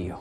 you.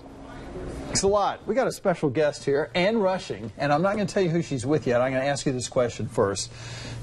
Thanks a lot. We got a special guest here, Ann Rushing, and I'm not going to tell you who she's with yet. I'm going to ask you this question first.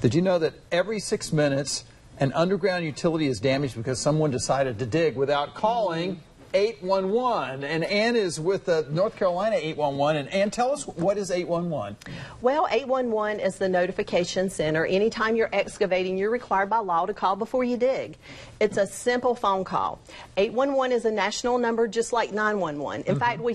Did you know that every six minutes an underground utility is damaged because someone decided to dig without calling 811? And Ann is with the North Carolina 811. And Ann, tell us what is 811? Well, 811 is the notification center. Anytime you're excavating, you're required by law to call before you dig. It's a simple phone call. 811 is a national number just like 911. In mm-hmm. fact, we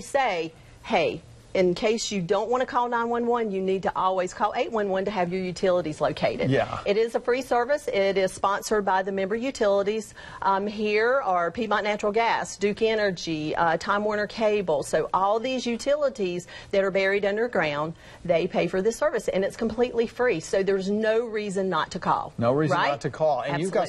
say, hey, in case you don't want to call 911, you need to always call 811 to have your utilities located. Yeah. It is a free service. It is sponsored by the member utilities. Um, here are Piedmont Natural Gas, Duke Energy, uh, Time Warner Cable. So all these utilities that are buried underground, they pay for this service, and it's completely free. So there's no reason not to call. No reason right? not to call. And you've got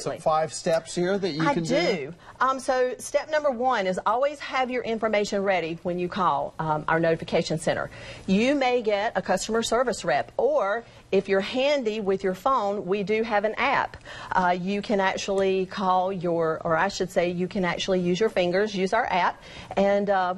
some five steps here that you I can do. Um, so step number one is always have your information ready when you call um, our notification center. You may get a customer service rep, or if you're handy with your phone, we do have an app. Uh, you can actually call your, or I should say, you can actually use your fingers, use our app, and uh,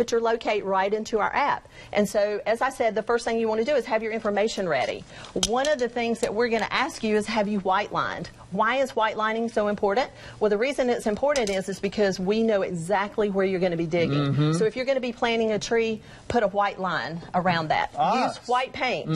put your locate right into our app. And so, as I said, the first thing you want to do is have your information ready. One of the things that we're going to ask you is have you white lined. Why is white lining so important? Well, the reason it's important is is because we know exactly where you're going to be digging. So if you're going to be planting a tree, put a white line around that. Ah. Use white paint.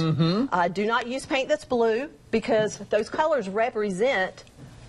Uh, do not use paint that's blue because those colors represent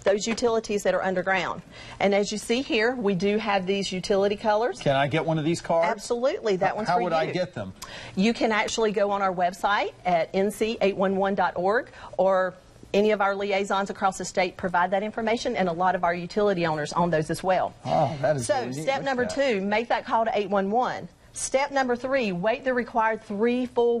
those utilities that are underground. And as you see here, we do have these utility colors. Can I get one of these cards? Absolutely, that one's for How for would you. I get them? You can actually go on our website at nc811.org or any of our liaisons across the state provide that information, and a lot of our utility owners on those as well. Oh, that is So, step number that. two, make that call to 811. Step number three, wait the required three full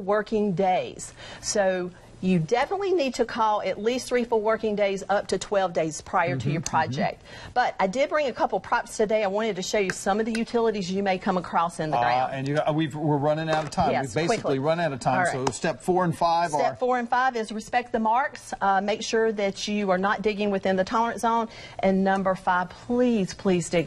working days. So, you definitely need to call at least three full working days up to 12 days prior to your Mm-hmm, project. But I did bring a couple props today. I wanted to show you some of the utilities you may come across in the Uh, ground. and you, we've, we're running out of time. Yes, We've basically quickly. run out of time. All So step four and five are. Step four and five is respect the marks. Uh, make sure that you are not digging within the tolerance zone. And number five, please, please dig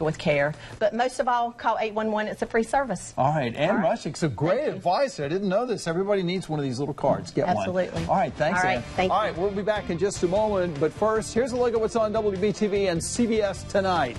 with care. But most of all, call 811. It's a free service. All right, Ann All right. Rushing. So great Thank you. advice. I didn't know this. Everybody needs one of these little cards. Get Absolutely. one. All right, thanks, All right, Ann. thank All right, we'll be back in just a moment. But first, here's a look at what's on WBTV and CBS tonight.